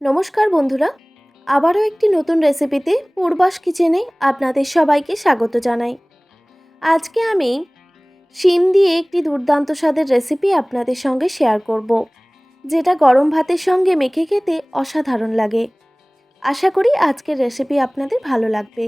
নমস্কার বন্ধুরা, আবারও একটি নতুন রেসিপিতে পূর্বাস কিচেনে আপনাদের সবাইকে স্বাগত জানাই। আজকে আমি শিম দিয়ে একটি দুর্দান্ত স্বাদের রেসিপি আপনাদের সঙ্গে শেয়ার করব, যেটা গরম ভাতের সঙ্গে মেখে খেতে অসাধারণ লাগে। আশা করি আজকের রেসিপি আপনাদের ভালো লাগবে।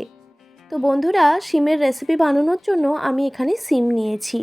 তো বন্ধুরা, শিমের রেসিপি বানানোর জন্য আমি এখানে শিম নিয়েছি।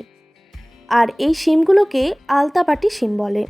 আর এই শিমগুলোকে আলতাপাটি শিম বলে।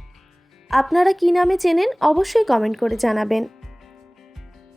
আপনারা কী নামে চেনেন অবশ্যই কমেন্ট করে জানাবেন।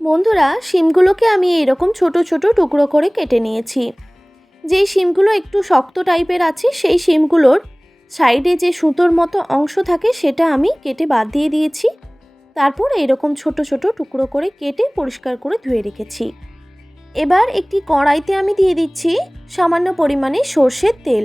বন্ধুরা, শিমগুলোকে আমি এরকম ছোট ছোট টুকরো করে কেটে নিয়েছি। যেই শিমগুলো একটু শক্ত টাইপের আছে, সেই শিমগুলোর সাইডে যে সুতোর মতো অংশ থাকে, সেটা আমি কেটে বাদ দিয়ে দিয়েছি। তারপর এরকম ছোট ছোট টুকরো করে কেটে পরিষ্কার করে ধুয়ে রেখেছি। এবার একটি কড়াইতে আমি দিয়ে দিচ্ছি সামান্য পরিমাণে সর্ষের তেল।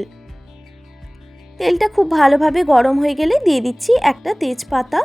তেলটা খুব ভালোভাবে গরম হয়ে গেলে দিয়ে দিচ্ছি একটা তেজপাতা।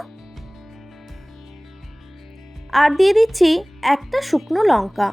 আর দিয়ে দিচ্ছি একটা শুকনো লঙ্কা।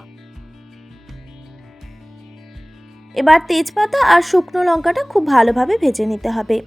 এবার তেজপাতা আর শুকনো লঙ্কাটা খুব ভালোভাবে ভেজে নিতে হবে।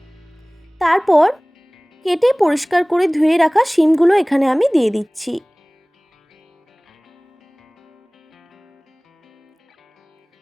তারপর কেটে পরিষ্কার করে ধুয়ে রাখা শিমগুলো এখানে আমি দিয়ে দিচ্ছি।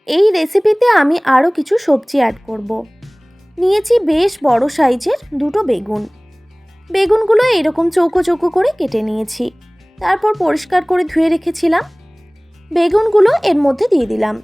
এই রেসিপিতে আমি আরও কিছু সবজি অ্যাড করব। নিয়েছি বেশ বড় সাইজের দুটো বেগুন। বেগুনগুলো এরকম চৌকো চৌকো করে কেটে নিয়েছি। তারপর পরিষ্কার করে ধুয়ে রেখেছিলাম। বেগুনগুলো এর মধ্যে দিয়ে দিলাম।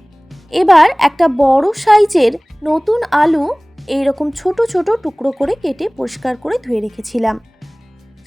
এবার একটা বড় সাইজের নতুন আলু এইরকম ছোট ছোট টুকরো করে কেটে পরিষ্কার করে ধুয়ে রেখেছিলাম।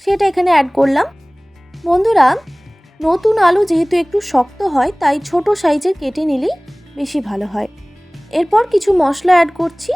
সেটা এখানে অ্যাড করলাম। বন্ধুরা, নতুন আলু যেহেতু একটু শক্ত হয়, তাই ছোট সাইজের কেটে নিলেই বেশি ভালো হয়। এরপর কিছু মশলা অ্যাড করছি।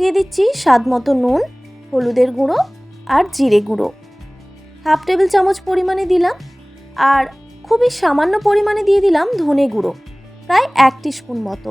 দিয়ে দিচ্ছি স্বাদ মতো নুন, হলুদের গুঁড়ো আর জিরে গুঁড়ো। হাফ টেবিল চামচ পরিমাণে দিলাম আর খুবই সামান্য পরিমাণে দিয়ে দিলাম ধনে গুঁড়ো, প্রায় এক স্পুন মতো।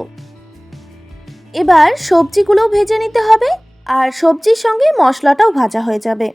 এবার সবজিগুলোও ভেজে নিতে হবে আর সবজির সঙ্গে মশলাটাও ভাজা হয়ে যাবে।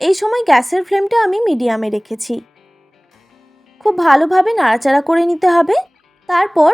এই সময় গ্যাসের ফ্লেমটা আমি মিডিয়ামে রেখেছি। খুব ভালোভাবে নাড়াচাড়া করে নিতে হবে। তারপর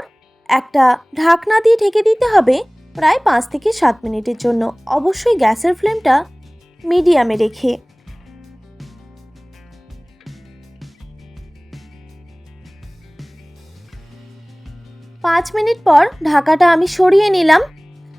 একটা ঢাকনা দিয়ে ঢেকে দিতে হবে প্রায় পাঁচ থেকে সাত মিনিটের জন্য অবশ্যই গ্যাসের ফ্লেমটা মিডিয়ামে রেখে। পাঁচ মিনিট পর ঢাকাটা আমি সরিয়ে নিলাম।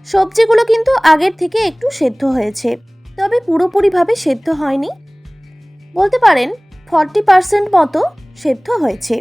সবজিগুলো কিন্তু আগের থেকে একটু সেদ্ধ হয়েছে, তবে পুরোপুরিভাবে সেদ্ধ হয়নি। বলতে পারেন ফর্টি পার্সেন্ট মতো সেদ্ধ হয়েছে।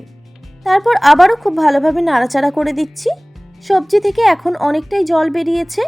তারপর আবারও খুব ভালোভাবে নাড়াচাড়া করে দিচ্ছি। সবজি থেকে এখন অনেকটাই জল বেরিয়েছে,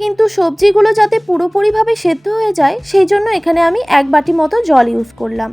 কিন্তু সবজিগুলো যাতে পুরোপুরিভাবে সেদ্ধ হয়ে যায়, সেই জন্য এখানে আমি এক বাটি মতো জল ইউজ করলাম।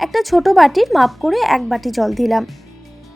একটা ছোট বাটির মাপ করে এক বাটি জল দিলাম।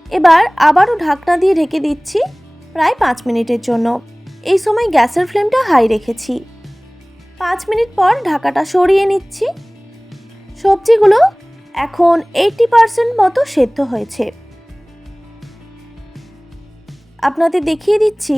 এবার আবারও ঢাকনা দিয়ে ঢেকে দিচ্ছি প্রায় পাঁচ মিনিটের জন্য। এই সময় গ্যাসের ফ্লেমটা হাই রেখেছি। পাঁচ মিনিট পর ঢাকাটা সরিয়ে নিচ্ছি। সবজিগুলো এখন এইটি পার্সেন্ট মতো সেদ্ধ হয়েছে। আপনাদের দেখিয়ে দিচ্ছি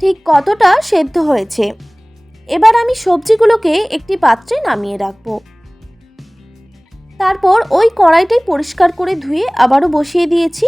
ঠিক কতটা সেদ্ধ হয়েছে। এবার আমি সবজিগুলোকে একটি পাত্রে নামিয়ে রাখব। তারপর ওই কড়াইটাই পরিষ্কার করে ধুয়ে আবারও বসিয়ে দিয়েছি।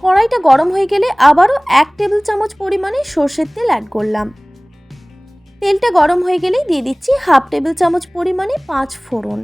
কড়াইটা গরম হয়ে গেলে আবারও এক টেবিল চামচ পরিমাণে সর্ষের তেল অ্যাড করলাম। তেলটা গরম হয়ে গেলেই দিয়ে দিচ্ছি হাফ টেবিল চামচ পরিমাণে পাঁচ ফোড়ন।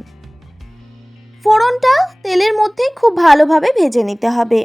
ফোড়নটা তেলের মধ্যে খুব ভালোভাবে ভেজে নিতে হবে।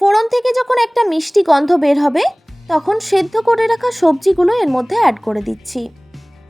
ফোড়ন থেকে যখন একটা মিষ্টি গন্ধ বের হবে, তখন সেদ্ধ করে রাখা সবজিগুলো এর মধ্যে অ্যাড করে দিচ্ছি।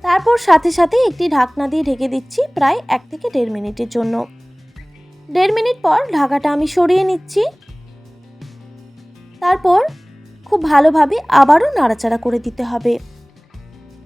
তারপর সাথে সাথে একটি ঢাকনা দিয়ে ঢেকে দিচ্ছি প্রায় এক থেকে দেড় মিনিটের জন্য। দেড় মিনিট পর ঢাকাটা আমি সরিয়ে নিচ্ছি। তারপর খুব ভালোভাবে আবারও নাড়াচাড়া করে দিতে হবে।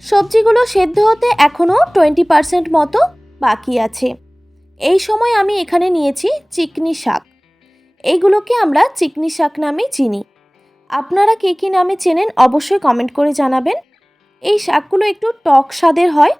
সবজিগুলো সেদ্ধ হতে এখনও টোয়েন্টি পার্সেন্ট মতো বাকি আছে। এই সময় আমি এখানে নিয়েছি চিকনি শাক। এইগুলোকে আমরা চিকনি শাক নামে চিনি। আপনারা কে কী নামে চেনেন অবশ্যই কমেন্ট করে জানাবেন। এই শাকগুলো একটু টক স্বাদের হয়,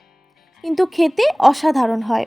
কিন্তু খেতে অসাধারণ হয়।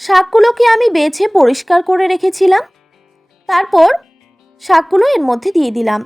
শাকগুলোকে আমি বেছে পরিষ্কার করে রেখেছিলাম। তারপর শাকগুলো এর মধ্যে দিয়ে দিলাম।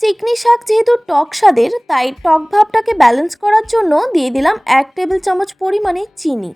চিকনি শাক যেহেতু টক স্বাদের, তাই টক ভাবটাকে ব্যালেন্স করার জন্য দিয়ে দিলাম এক টেবিল চামচ পরিমাণে চিনি।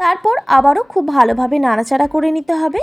তারপর আবারও খুব ভালোভাবে নাড়াচাড়া করে নিতে হবে।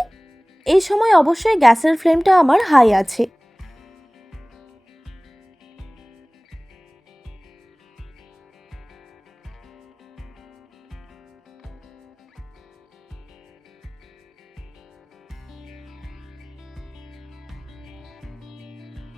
এই সময় অবশ্যই গ্যাসের ফ্লেমটা আমার হাই আছে।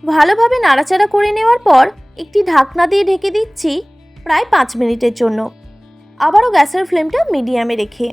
ভালোভাবে নাড়াচাড়া করে নেওয়ার পর একটি ঢাকনা দিয়ে ঢেকে দিচ্ছি প্রায় পাঁচ মিনিটের জন্য। আবারও গ্যাসের ফ্লেমটা মিডিয়ামে রেখে।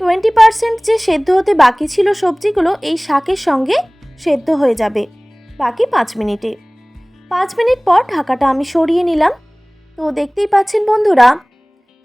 টোয়েন্টি পার্সেন্ট যে সেদ্ধ হতে বাকি ছিল সবজিগুলো এই শাকের সঙ্গে সেদ্ধ হয়ে যাবে। বাকি পাঁচ মিনিটে। পাঁচ মিনিট পর ঢাকাটা আমি সরিয়ে নিলাম। তো দেখতেই পাচ্ছেন বন্ধুরা,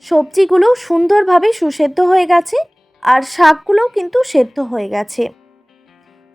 সবজিগুলো সুন্দরভাবে সুসেদ্ধ হয়ে গেছে আর শাকগুলোও কিন্তু সেদ্ধ হয়ে গেছে।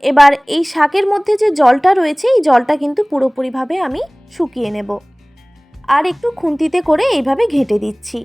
এবার এই শাকের মধ্যে যে জলটা রয়েছে, এই জলটা কিন্তু পুরোপুরিভাবে আমি শুকিয়ে নেব। আর একটু খুন্তিতে করে এইভাবে ঘেঁটে দিচ্ছি।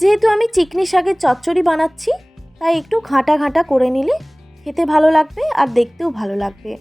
যেহেতু আমি চিকনি শাকের চচ্চড়ি বানাচ্ছি, তাই একটু ঘাঁটা ঘাঁটা করে নিলে খেতে ভালো লাগবে আর দেখতেও ভালো লাগবে।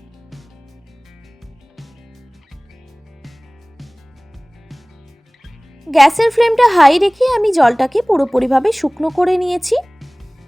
গ্যাসের ফ্লেমটা হাই রেখে আমি জলটাকে পুরোপুরিভাবে শুকনো করে নিয়েছি।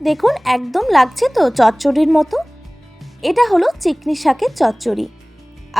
দেখুন, একদম লাগছে তো চচ্চড়ির মতো। এটা হলো চিকনি শাকের চচ্চড়ি।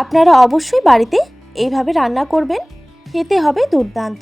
আপনারা অবশ্যই বাড়িতে এইভাবে রান্না করবেন, খেতে হবে দুর্দান্ত।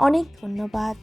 অনেক ধন্যবাদ।